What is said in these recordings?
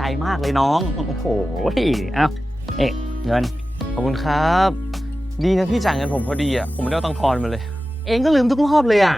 ใจมากเลยน้อง โอ้โหเอ้าเอ๊ะเงิน ขอบคุณครับ ดีนะพี่จ่ายเงินผมพอดีอะ ผมไม่ได้เอาตังค์ทอนมาเลย เองก็ลืมทุกรอบเลยอะ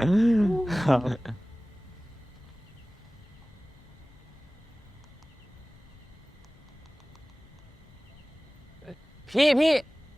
พี่พี่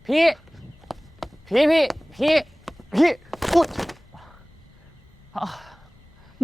พี่ พี่พี่พี่พี่พูด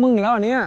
มึงอีกแล้วเหรอเนี่ย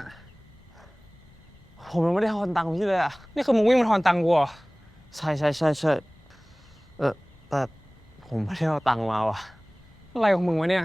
ผมยังไม่ได้ทอนตังค์พี่เลยอะ นี่คือมึงวิ่งมาทอนตังค์กูเหรอใช่ใช่ใช่ใช่เออแต่ผมไม่ได้เอาตังค์มาว่ะ อะไรของมึงวะเนี่ย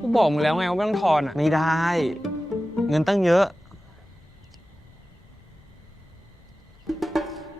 กูบอกมึงแล้วไงว่าไม่ต้องทอนอะ ไม่ได้ เงินตั้งเยอะ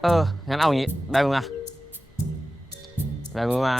เออ งั้นเอางี้ ได้มึงมาได้มึงมา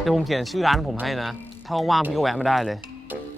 เดี๋ยวผมเขียนชื่อร้านผมให้นะ ถ้าว่างๆพี่ก็แวะมาได้เลย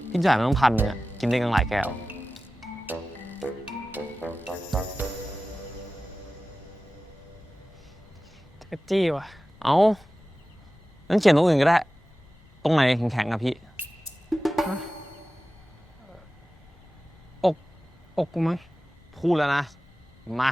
พี่จ่ายไม่ต้องพันเนี่ยกินได้กันหลายแก้ว เอจี้ว่ะ เอางั้นเขียนตรงอื่นก็ได้ ตรงไหนแข็งๆอะพี่ อกกูมั้ง พูดแล้วนะ มา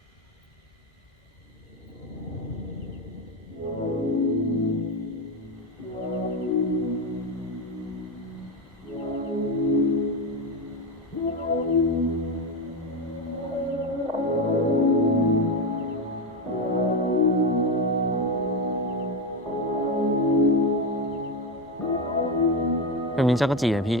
เป็นมินจักรจีนะพี่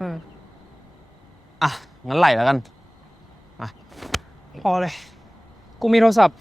อืมอะ งั้นไหลแล้วกัน พอเลย กูมีโทรศัพท์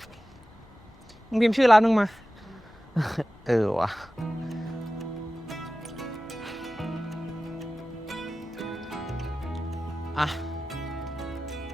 มึงพิมพ์ชื่อร้านมึงมา เออวะอะ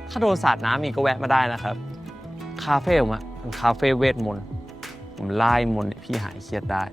ถ้าโดนสาดน้ำอีกก็แวะมาได้นะครับ คาเฟ่ผมอะเป็นคาเฟ่เวทมนต์ ผมไล่มนต์ให้พี่หายเครียดได้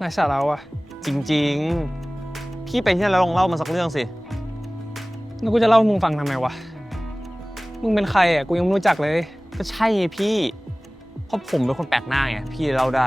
นายสาระว่ะจริง ๆ พี่ไปที่นั่นแล้วลองเล่ามาสักเรื่องสิแล้วกูจะเล่าให้มึงฟังทำไมวะ มึงเป็นใครอะกูยังไม่รู้จักเลย ก็ใช่ไงพี่ เพราะผมเป็นคนแปลกหน้าไงพี่เล่าได้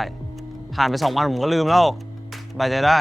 ผ่านไปสองวันผมก็ลืมแล้วสบายใจได้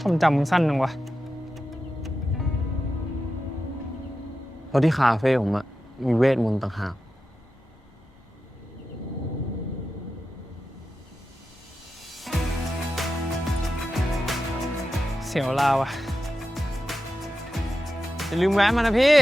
ความจำมึงสั้นจังวะ เพราะที่คาเฟ่ผมอะ มีเวทมนต์ต่างหากเสียวลาวอะอย่าลืมแวะมานะพี่